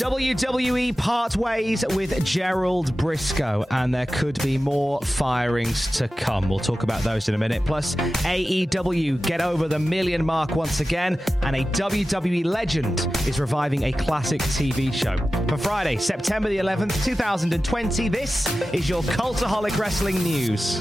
WWE part ways with Gerald Brisco, and there could be more firings to come. We'll talk about those in a minute. Plus, AEW get over the million mark once again, and a WWE legend is reviving a classic TV show. For Friday, September the 11th, 2020, this is your Cultaholic Wrestling News.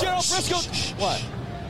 Gerald Brisco. What?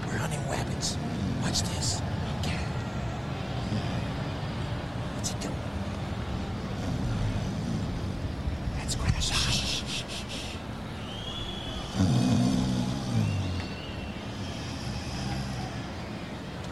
We're hunting rabbits. Watch this. Okay. What's he doing? That's Crash. Shh, shh, shh, shh.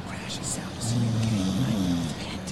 Crash is sound asleep. Okay, right? Hit.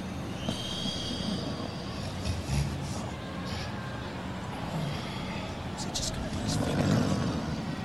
Is he just gonna put his finger in it?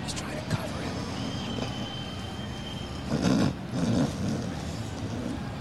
He's trying to cover it.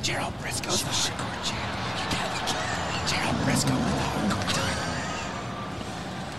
Gerald Brisco's the hardcore champion. You gotta be kidding. Gerald Brisco with the hardcore title.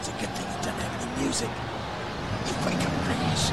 It's a good thing he doesn't have any music. You wake up Crash.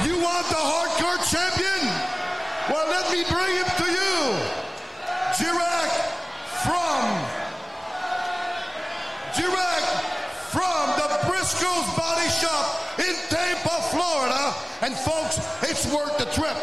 You want the hardcore champion? Well, let me bring him to you. Jirak from Jirak from the Brisco's Body Shop in Tampa, Florida. And folks, it's worth the trip.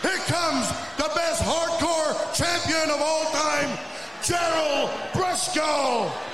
Here comes the best hardcore champion of all time, Gerald Brisco.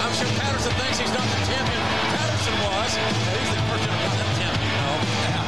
I'm sure Patterson thinks he's not the champion. Patterson was. He's the first intercontinental champion, you know. Yeah.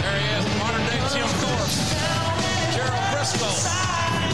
There he is, modern day Jim Thorpe. Gerald Brisco.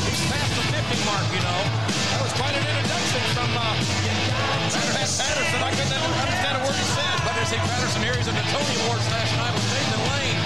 He's past the 50 mark, you know. That was quite an introduction from uh, Patterson. I couldn't understand a word he said. But to see Patterson here, he's at the Tony Awards last night with Nathan Lane.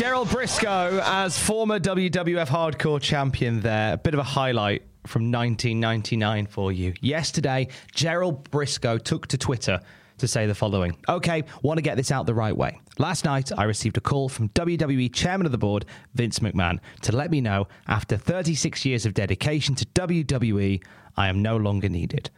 Gerald Brisco as former WWF Hardcore Champion there. A bit of a highlight from 1999 for you. Yesterday, Gerald Brisco took to Twitter to say the following Okay, want to get this out the right way. Last night, I received a call from WWE Chairman of the Board, Vince McMahon, to let me know after 36 years of dedication to WWE, I am no longer needed.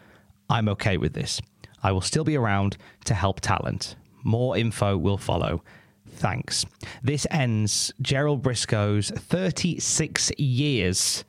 I'm okay with this. I will still be around to help talent. More info will follow. Thanks. This ends Gerald Brisco's 36 years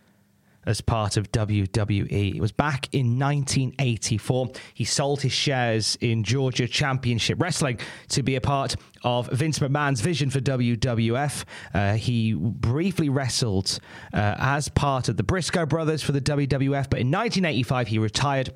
as part of WWE. It was back in 1984. He sold his shares in Georgia Championship Wrestling to be a part of Vince McMahon's vision for WWF. Uh, he briefly wrestled uh, as part of the Brisco brothers for the WWF, but in 1985 he retired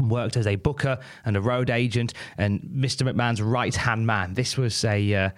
worked as a booker and a road agent and Mr. McMahon's right hand man. This was a uh,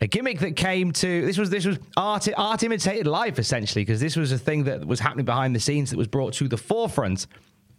a gimmick that came to this was this was art art imitated life essentially because this was a thing that was happening behind the scenes that was brought to the forefront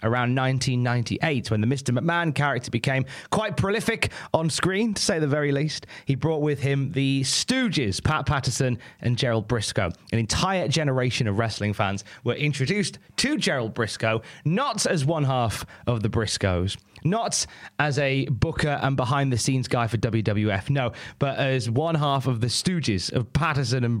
around 1998 when the Mr. McMahon character became quite prolific on screen, to say the very least. He brought with him the Stooges, Pat Patterson and Gerald Brisco. An entire generation of wrestling fans were introduced to Gerald Brisco, not as one half of the Briscos. Not as a booker and behind the scenes guy for WWF, no, but as one half of the Stooges of Patterson and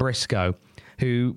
Brisco who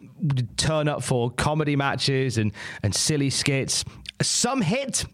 turn up for comedy matches and, and silly skits. Some hit,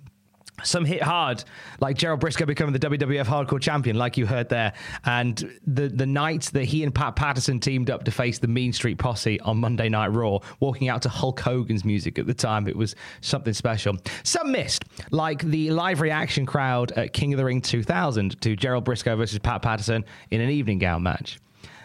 some hit hard, like Gerald Brisco becoming the WWF Hardcore Champion, like you heard there, and the the night that he and Pat Patterson teamed up to face the Mean Street Posse on Monday Night Raw, walking out to Hulk Hogan's music at the time, it was something special. Some missed, like the live reaction crowd at King of the Ring 2000 to Gerald Brisco versus Pat Patterson in an evening gown match.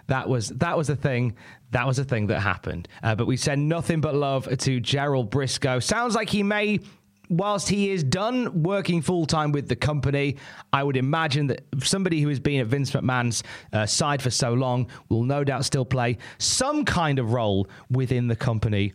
That was that was a thing. That was a thing that happened. Uh, but we send nothing but love to Gerald Brisco. Sounds like he may whilst he is done working full time with the company, I would imagine that somebody who has been at Vince McMahon's uh, side for so long will no doubt still play some kind of role within the company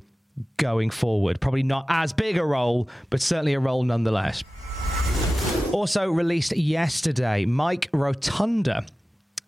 going forward. Probably not as big a role, but certainly a role nonetheless. Also released yesterday, Mike Rotunda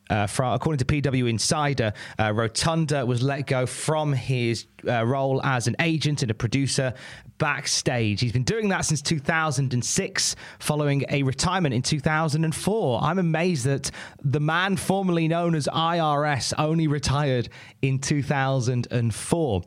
uh, from, according to PW Insider, uh, Rotunda was let go from his uh, role as an agent and a producer backstage. He's been doing that since 2006, following a retirement in 2004. I'm amazed that the man formerly known as IRS only retired in 2004.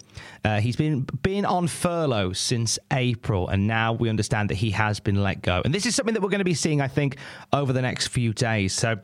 Uh, he's been been on furlough since April, and now we understand that he has been let go. And this is something that we're going to be seeing, I think, over the next few days. So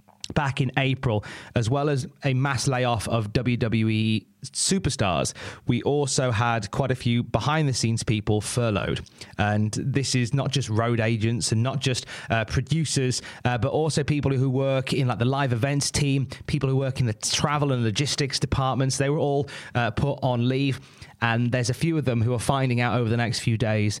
back in April, as well as a mass layoff of WWE superstars, we also had quite a few behind the scenes people furloughed. And this is not just road agents and not just uh, producers, uh, but also people who work in like the live events team, people who work in the travel and logistics departments. They were all uh, put on leave. And there's a few of them who are finding out over the next few days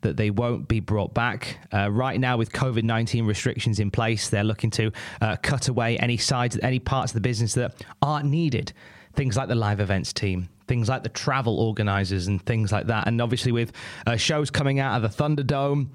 that they won't be brought back. Uh, right now, with COVID 19 restrictions in place, they're looking to uh, cut away any sides, any parts of the business that aren't needed. Things like the live events team, things like the travel organizers, and things like that. And obviously, with uh, shows coming out of the Thunderdome,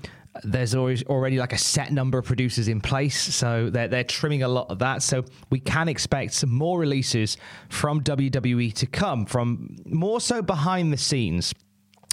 there's always already like a set number of producers in place, so they're they're trimming a lot of that. So we can expect some more releases from WWE to come, from more so behind the scenes.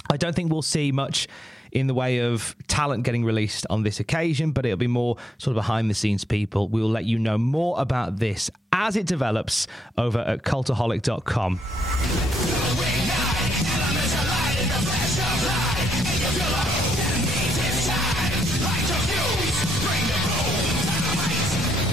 I don't think we'll see much in the way of talent getting released on this occasion, but it'll be more sort of behind the scenes people. We will let you know more about this as it develops over at cultaholic.com.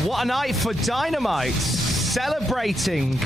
What a night for Dynamite! Celebrating,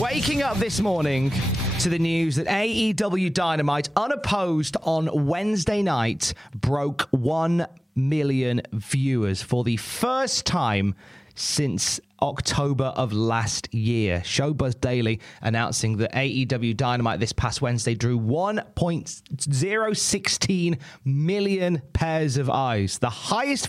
waking up this morning to the news that AEW Dynamite, unopposed on Wednesday night, broke 1 million viewers for the first time since October of last year. Showbuzz Daily announcing that AEW Dynamite this past Wednesday drew 1.016 million pairs of eyes, the highest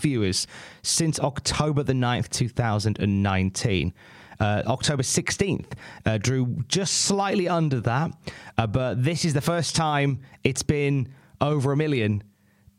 viewers since October the 9th, 2019. Uh, October 16th uh, drew just slightly under that, uh, but this is the first time it's been over a million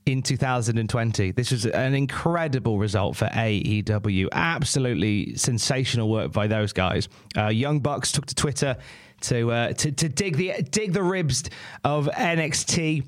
in 2020. This was an incredible result for AEW. Absolutely sensational work by those guys. Uh, Young Bucks took to Twitter to, uh, to to dig the dig the ribs of NXT.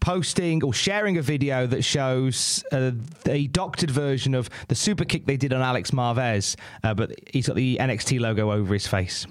Posting or sharing a video that shows uh, a doctored version of the super kick they did on Alex Marvez, uh, but he's got the NXT logo over his face.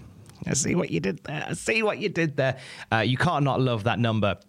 I see what you did there. I see what you did there. Uh, you can't not love that number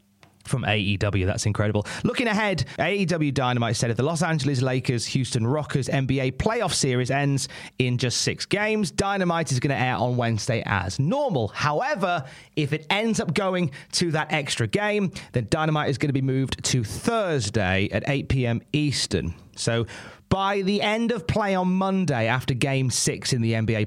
from AEW. That's incredible. Looking ahead, AEW Dynamite said if the Los Angeles Lakers Houston Rockets NBA playoff series ends in just six games, Dynamite is going to air on Wednesday as normal. However, if it ends up going to that extra game, then Dynamite is going to be moved to Thursday at 8 p.m. Eastern. So, by the end of play on Monday, after game six in the NBA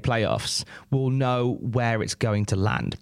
playoffs, we'll know where it's going to land.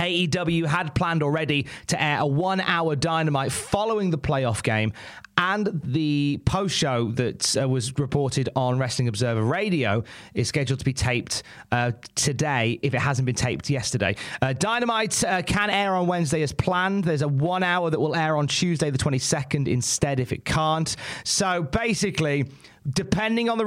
AEW had planned already to air a one hour dynamite following the playoff game. And the post show that uh, was reported on Wrestling Observer Radio is scheduled to be taped uh, today if it hasn't been taped yesterday. Uh, Dynamite uh, can air on Wednesday as planned. There's a one hour that will air on Tuesday, the 22nd, instead if it can't. So basically, depending on the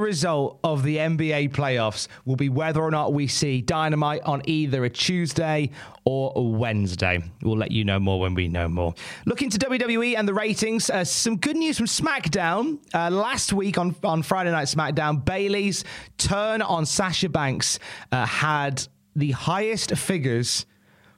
result of the NBA playoffs, will be whether or not we see Dynamite on either a Tuesday or a Wednesday. We'll let you know more when we know more. Looking to WWE and the ratings, uh, some good news from SmackDown. Uh, last week on, on Friday Night SmackDown, Bayley's turn on Sasha Banks uh, had the highest figures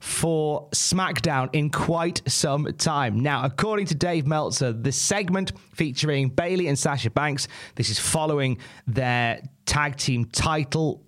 for SmackDown in quite some time. Now, according to Dave Meltzer, the segment featuring Bayley and Sasha Banks, this is following their tag team title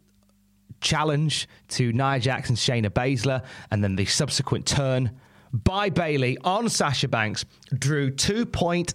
challenge to Nia Jackson, Shayna Baszler, and then the subsequent turn by Bayley on Sasha Banks drew 2.3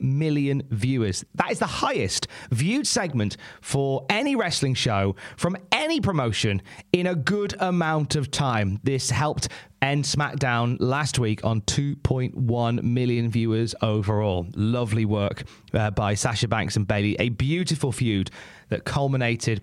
million viewers. That is the highest viewed segment for any wrestling show from any promotion in a good amount of time. This helped end SmackDown last week on 2.1 million viewers overall. Lovely work uh, by Sasha Banks and Bayley. A beautiful feud that culminated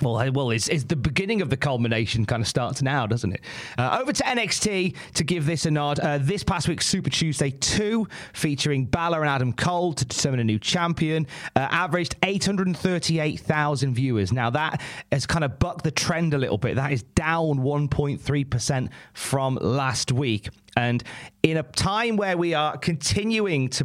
well, well, it's, it's, the beginning of the culmination kind of starts now, doesn't it? Uh, over to NXT to give this a nod. Uh, this past week, Super Tuesday 2, featuring Balor and Adam Cole to determine a new champion, uh, averaged 838,000 viewers. Now, that has kind of bucked the trend a little bit. That is down 1.3% from last week. And in a time where we are continuing to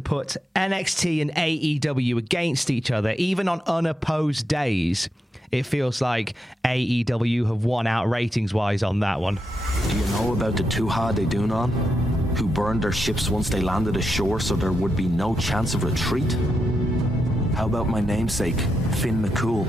put NXT and AEW against each other, even on unopposed days, it feels like AEW have won out ratings wise on that one. Do you know about the Tuatha De Danann, who burned their ships once they landed ashore so there would be no chance of retreat? How about my namesake, Finn McCool?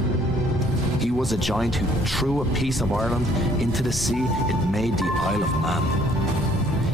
He was a giant who threw a piece of Ireland into the sea. It made the Isle of Man.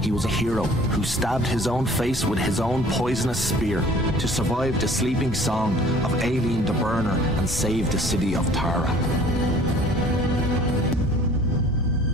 He was a hero who stabbed his own face with his own poisonous spear to survive the sleeping song of Aileen the Burner and save the city of Tara.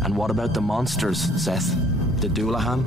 And what about the monsters, Seth? The Dullahan?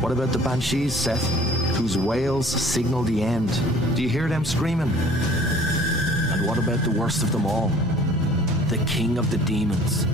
What about the Banshees, Seth? Whose wails signal the end? Do you hear them screaming? And what about the worst of them all? The king of the demons,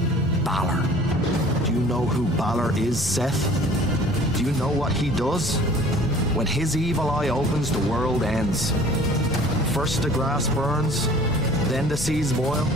Balor. Do you know who Balor is, Seth? Do you know what he does? When his evil eye opens, the world ends. First the grass burns, then the seas boil,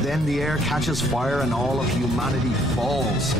then the air catches fire and all of humanity falls.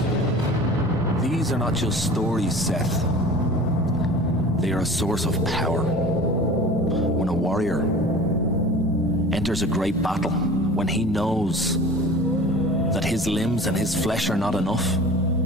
These are not just stories, Seth. They are a source of power. When a warrior enters a great battle, when he knows that his limbs and his flesh are not enough,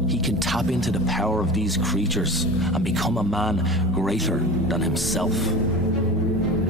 he can tap into the power of these creatures and become a man greater than himself.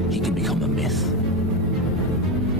He can become a myth.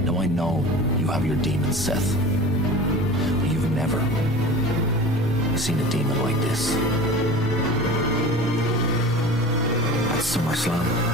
Now I know you have your demons, Seth, but you've never seen a demon like this. At SummerSlam,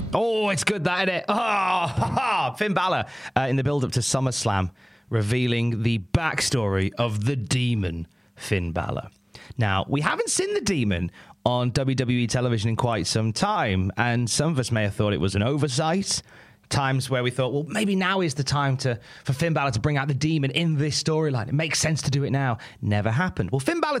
Oh, it's good, that, isn't it? Oh, ha, ha. Finn Balor uh, in the build up to SummerSlam, revealing the backstory of the demon, Finn Balor. Now, we haven't seen the demon on WWE television in quite some time, and some of us may have thought it was an oversight times where we thought, well, maybe now is the time to for Finn Balor to bring out the demon in this storyline. It makes sense to do it now. Never happened. Well, Finn Balor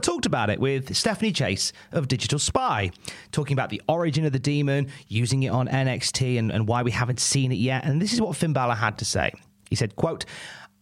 talked about it with Stephanie Chase of Digital Spy, talking about the origin of the demon, using it on NXT, and, and why we haven't seen it yet. And this is what Finn Balor had to say. He said, quote,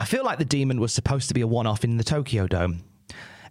I feel like the demon was supposed to be a one-off in the Tokyo Dome.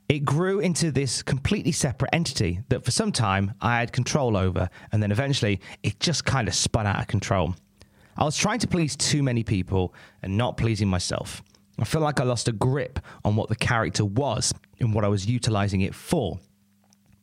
It grew into this completely separate entity that for some time I had control over, and then eventually it just kind of spun out of control. I was trying to please too many people and not pleasing myself. I feel like I lost a grip on what the character was and what I was utilizing it for.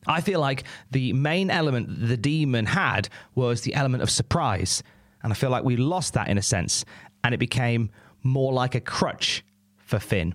I feel like the main element the demon had was the element of surprise. And I feel like we lost that in a sense, and it became more like a crutch for Finn.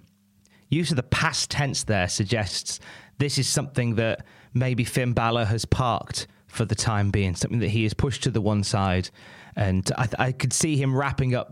Use of the past tense there suggests this is something that maybe Finn Balor has parked for the time being, something that he has pushed to the one side and I, I could see him wrapping up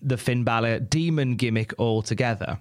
the Finn Balor demon gimmick altogether.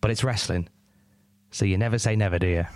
But it's wrestling, so you never say never, do you?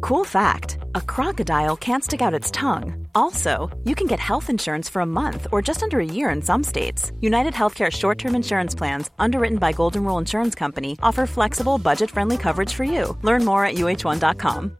Cool fact a crocodile can't stick out its tongue. Also, you can get health insurance for a month or just under a year in some states. United Healthcare short term insurance plans, underwritten by Golden Rule Insurance Company, offer flexible, budget friendly coverage for you. Learn more at uh1.com.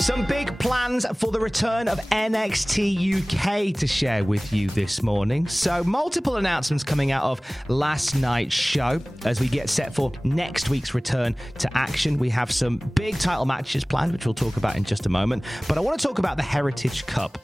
Some big plans for the return of NXT UK to share with you this morning. So, multiple announcements coming out of last night's show as we get set for next week's return to action. We have some big title matches planned, which we'll talk about in just a moment. But I want to talk about the Heritage Cup.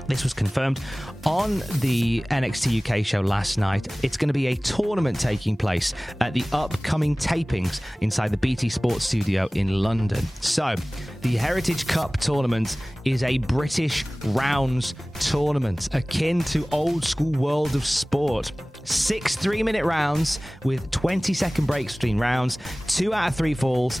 This was confirmed on the NXT UK show last night. It's going to be a tournament taking place at the upcoming tapings inside the BT Sports Studio in London. So, the Heritage Cup tournament is a British rounds tournament akin to old school world of sport. Six three minute rounds with 20 second breaks between rounds, two out of three falls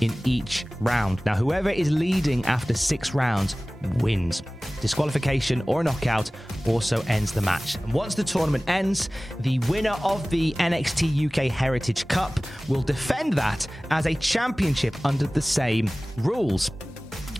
in each round. Now, whoever is leading after six rounds wins. Disqualification or a knockout also ends the match. And once the tournament ends, the winner of the NXT UK Heritage Cup will defend that as a championship under the same rules.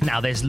Now, there's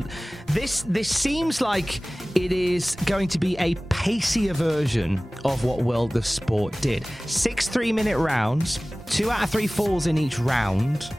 this. This seems like it is going to be a pacier version of what World of Sport did. Six three-minute rounds, two out of three falls in each round.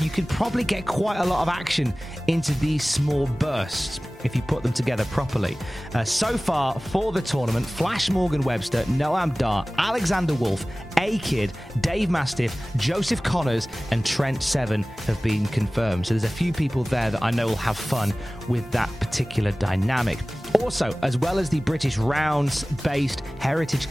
You could probably get quite a lot of action into these small bursts if you put them together properly. Uh, so far for the tournament, Flash Morgan Webster, Noam Dar, Alexander Wolfe, A Kid, Dave Mastiff, Joseph Conners, and Trent Seven have been confirmed. So there's a few people there that I know will have fun with that particular dynamic. Also, as well as the British rounds based Heritage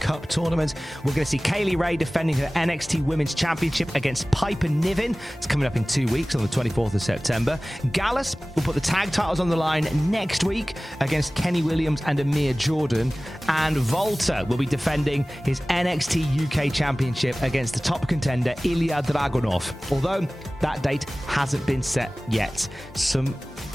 Cup tournament, we're going to see Kay Lee Ray defending her NXT Women's Championship against Piper Niven. It's coming up in two weeks on the 24th of September. Gallus will put the tag titles on the line next week against Kenny Williams and Amir Jordan. And Walter will be defending his NXT UK Championship against the top contender Ilya Dragunov. Although that date hasn't been set yet. Some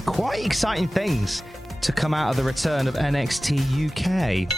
quite exciting things to come out of the return of NXT UK.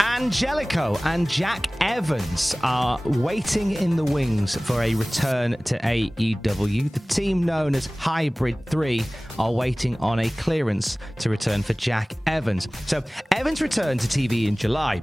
Angelico and Jack Evans are waiting in the wings for a return to AEW. The team known as Hybrid 3 are waiting on a clearance to return for Jack Evans. So, Evans returned to TV in July.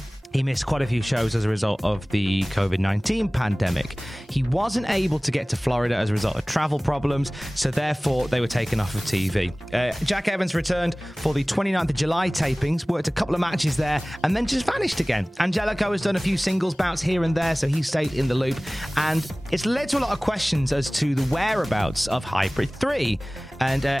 He missed quite a few shows as a result of the COVID 19 pandemic. He wasn't able to get to Florida as a result of travel problems, so therefore they were taken off of TV. Uh, Jack Evans returned for the 29th of July tapings, worked a couple of matches there, and then just vanished again. Angelico has done a few singles bouts here and there, so he stayed in the loop, and it's led to a lot of questions as to the whereabouts of Hybrid 3. And uh,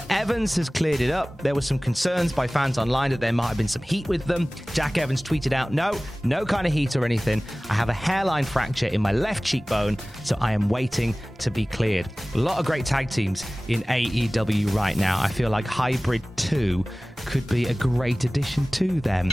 Evans has cleared it up. There were some concerns by fans online that there might have been some heat with them. Jack Evans tweeted out, No, no kind of heat or anything. I have a hairline fracture in my left cheekbone, so I am waiting to be cleared. A lot of great tag teams in AEW right now. I feel like Hybrid 2 could be a great addition to them.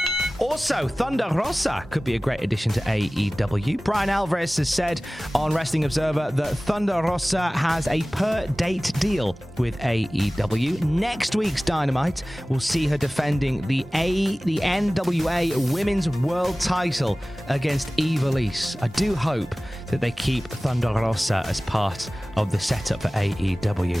Also, Thunder Rosa could be a great addition to AEW. Bryan Alvarez has said on Wrestling Observer that Thunder Rosa has a per date deal with AEW. Next week's Dynamite will see her defending the A the NWA Women's World Title against Ivelisse. I do hope that they keep Thunder Rosa as part of the setup for AEW.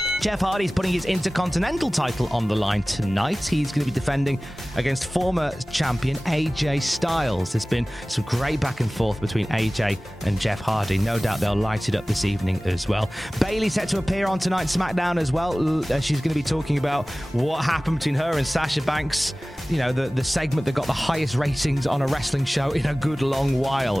Jeff Hardy is putting his Intercontinental title on the line tonight. He's going to be defending against former champion AJ Styles. There's been some great back and forth between AJ and Jeff Hardy. No doubt they'll light it up this evening as well. Bayley set to appear on tonight's SmackDown as well. Uh, She's going to be talking about what happened between her and Sasha Banks. You know, the, the segment that got the highest ratings on a wrestling show in a good long while.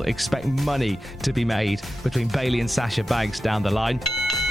Expect money to be made between Bayley and Sasha Banks down the line.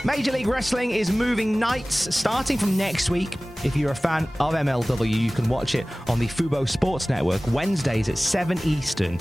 Major League Wrestling is moving nights starting from next week. If you're a fan of MLW, you can watch it on the Fubo Sports Network Wednesdays at 7 Eastern.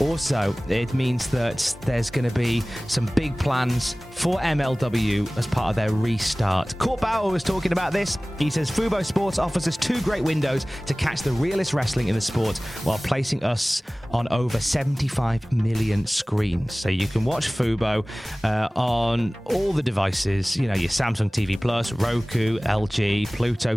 Also, it means that there's going to be some big plans for MLW as part of their restart. Court Bauer was talking about this. He says Fubo Sports offers us two great windows to catch the realest wrestling in the sport while placing us on over 75 million screens. So you can watch Fubo uh, on all the devices, you know, your Samsung TV Plus, Roku, LG, Pluto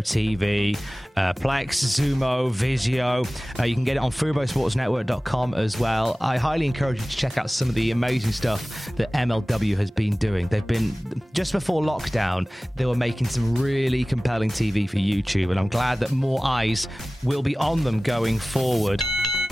TV, uh, Plex, Xumo, Vizio. Uh, you can get it on FuboSportsNetwork.com as well. I highly encourage you to check out some of the amazing stuff that MLW has been doing. They've been, just before lockdown, they were making some really compelling TV for YouTube, and I'm glad that more eyes will be on them going forward.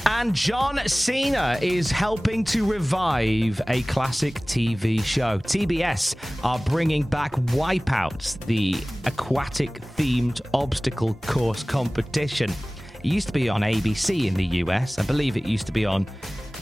And John Cena is helping to revive a classic TV show. TBS are bringing back Wipeout, the aquatic themed obstacle course competition. It used to be on ABC in the US. I believe it used to be on.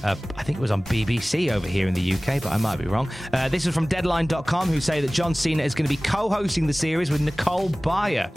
Uh, I think it was on BBC over here in the UK, but I might be wrong. Uh, this is from Deadline.com, who say that John Cena is going to be co hosting the series with Nicole Byer.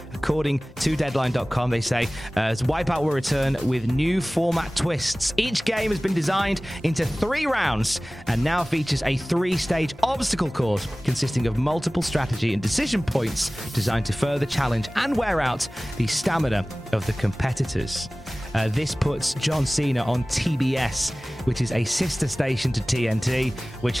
According to Deadline.com, they say uh, Wipeout will return with new format twists. Each game has been designed into three rounds and now features a three stage obstacle course consisting of multiple strategy and decision points designed to further challenge and wear out the stamina of the competitors. Uh, this puts John Cena on TBS, which is a sister station to TNT, which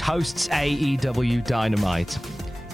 hosts AEW Dynamite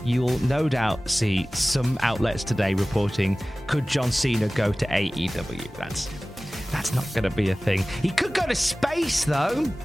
you'll no doubt see some outlets today reporting could John Cena go to AEW? That's that's not going to be a thing. He could go to space though.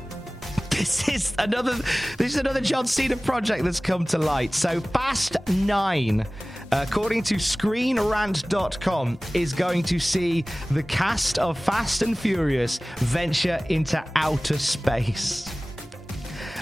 This is another this is another John Cena project that's come to light. So Fast 9 according to screenrant.com is going to see the cast of Fast and Furious venture into outer space.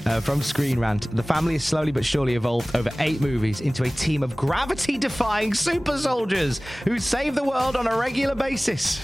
Uh, from Screen Rant, the family has slowly but surely evolved over eight movies into a team of gravity defying super soldiers who save the world on a regular basis.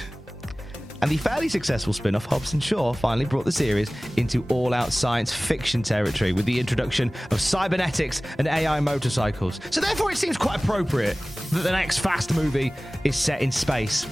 And the fairly successful spin off Hobbs and Shaw finally brought the series into all out science fiction territory with the introduction of cybernetics and AI motorcycles. So, therefore, it seems quite appropriate that the next Fast movie is set in space.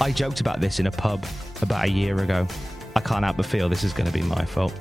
I joked about this in a pub about a year ago. I can't help but feel this is going to be my fault.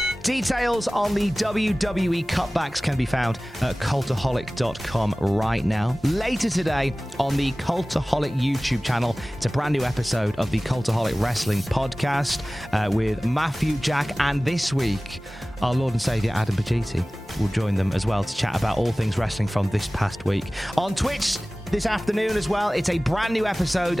Details on the WWE cutbacks can be found at cultaholic.com right now. Later today on the Cultaholic YouTube channel, it's a brand new episode of the Cultaholic Wrestling podcast uh, with Matthew Jack. And this week, our Lord and Savior Adam Pacitti will join them as well to chat about all things wrestling from this past week. On Twitch, this afternoon as well. It's a brand new episode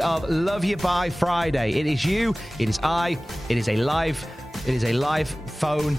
of Love You By Friday. It is you, it is I, it is a live, it is a live phone.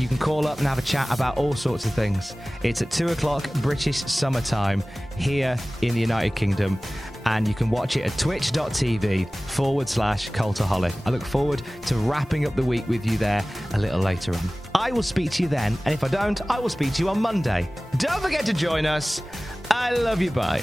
You can call up and have a chat about all sorts of things. It's at two o'clock British summertime here in the United Kingdom. And you can watch it at twitch.tv forward slash cultaholic. I look forward to wrapping up the week with you there a little later on. I will speak to you then, and if I don't, I will speak to you on Monday. Don't forget to join us. I love you. Bye.